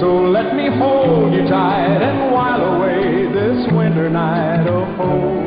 So let me hold you tight and while away this winter night. of hope.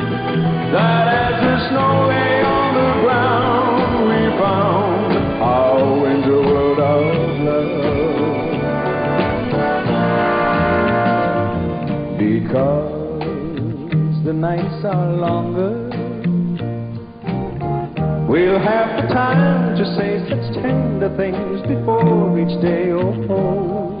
things before each day. Oh, oh,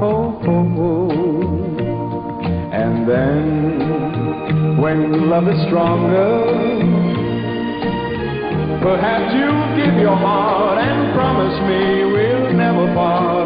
oh, oh, oh. And then, when love is stronger, perhaps you'll give your heart and promise me we'll never part.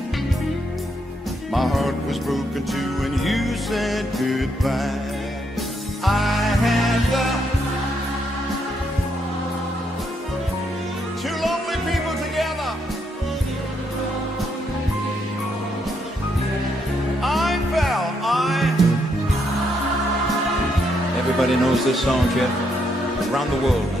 Everybody knows this song, Jeff. Around the world.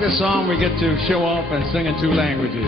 like this song, we get to show off and sing in two languages.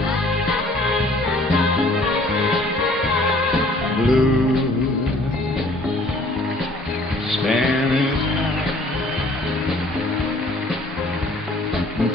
Blue, Spanish,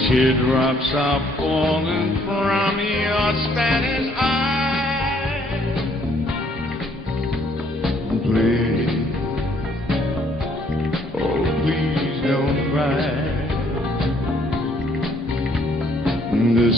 teardrops are falling from your Spanish eyes.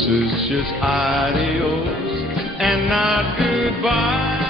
is just adios and not goodbye.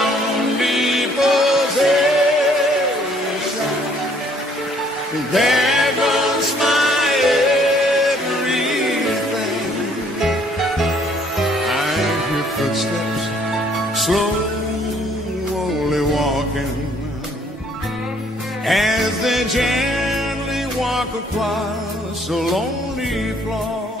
as they gently walk across a lonely floor.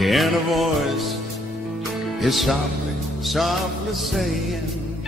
And a voice is softly, softly saying,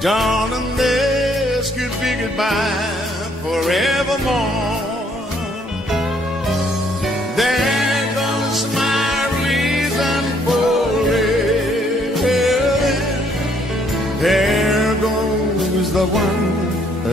Darling, this could be goodbye forevermore.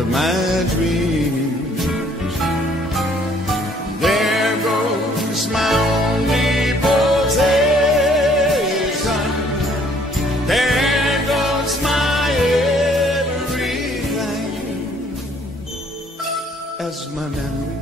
of my dreams. There goes my only possession. There goes my everything. As my memory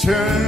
turns.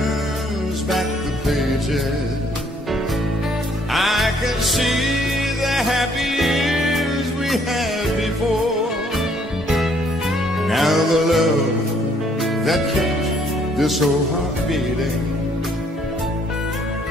I this old heart beating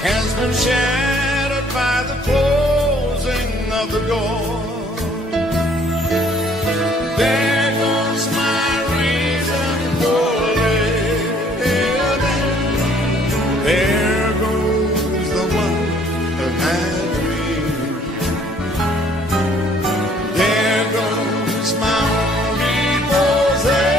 has been shattered by the closing of the door.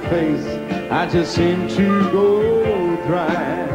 face. I just seem to go dry.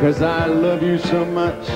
Cause I love you so much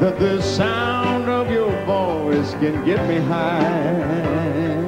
that the sound of your voice can get me high.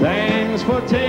Thanks for taking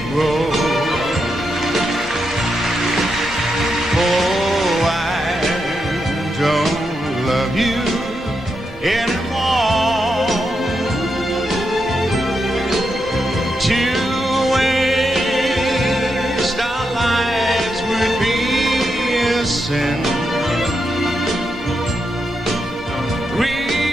let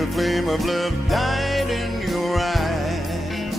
the flame of love died in your eyes.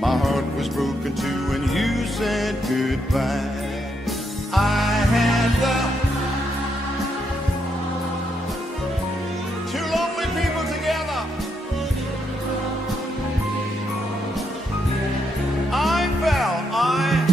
My heart was broken too when you said goodbye. I had the two lonely people together. I fell. I.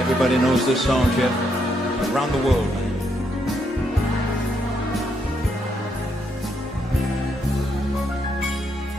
Everybody knows this song, Jeff. Around the world.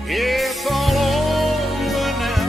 It's all over now,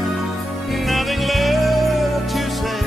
nothing left to say,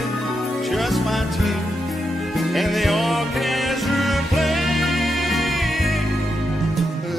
just my tears and the orchestra playing.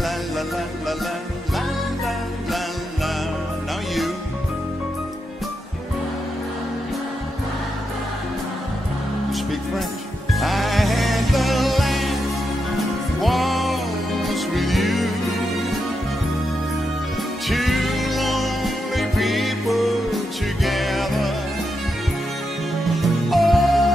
La la la la la.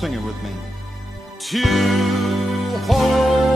Sing it with me. To hold.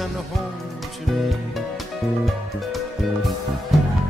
and home to me.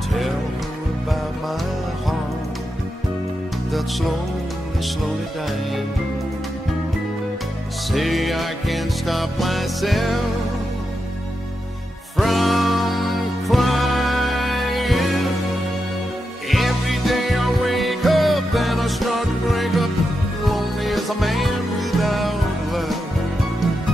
Tell her about my heart that's slowly, slowly dying. Say I can't stop myself.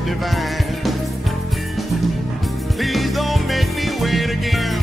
divine. Please don't make me wait again.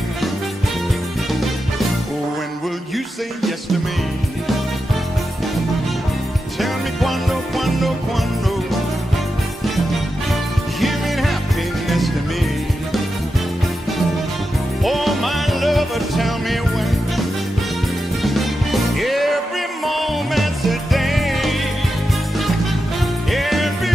When will you say yes to me?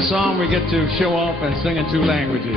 favorite song we get to show off and sing in two languages.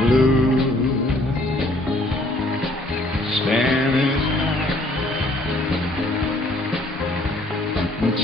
Blue, Spanish,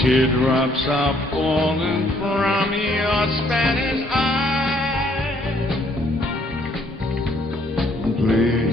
teardrops are falling from your Spanish eyes. Please.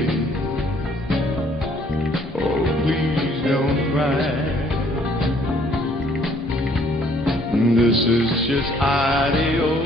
This is just adios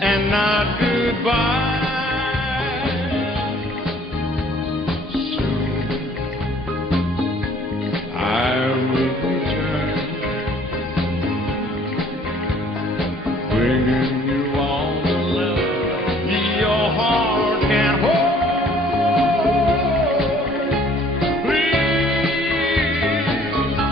and not goodbye. Soon I will.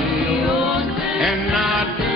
and not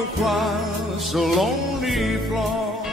across the lonely floor.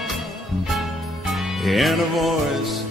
And a voice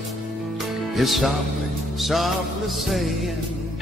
is softly, softly saying,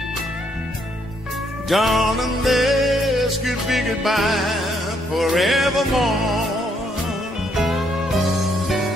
Darling, this could be goodbye forevermore.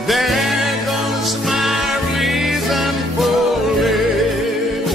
There goes my reason for living.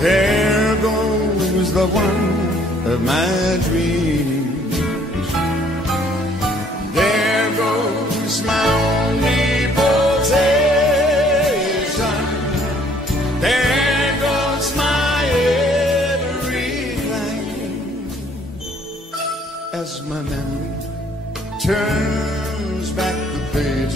There goes the one of my dreams.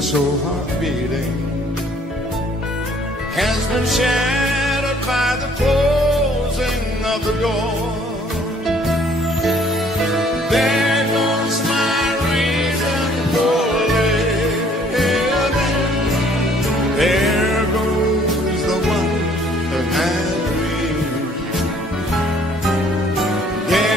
This old heart beating has been shattered by the closing of the door.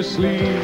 To sleep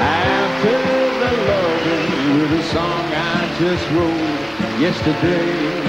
after the loving with a song I just wrote yesterday.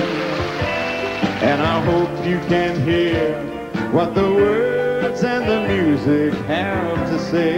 And I hope you can hear what the words and the music have to say.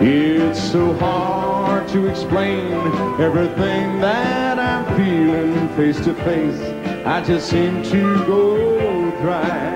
It's so hard to explain everything that I'm feeling face to face. I just seem to go dry.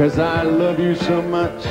Cause I love you so much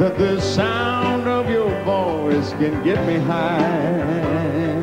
that the sound of your voice can get me high.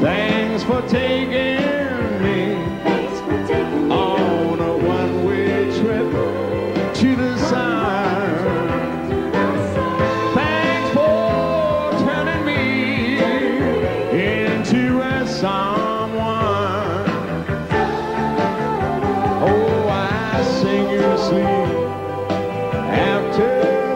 Thanks for taking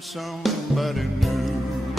somebody new.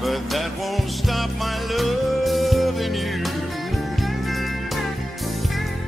But that won't stop my loving you.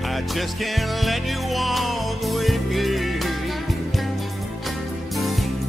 I just can't let you walk away.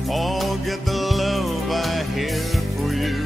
Or get the love I had for you.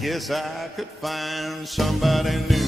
Guess I could find somebody new.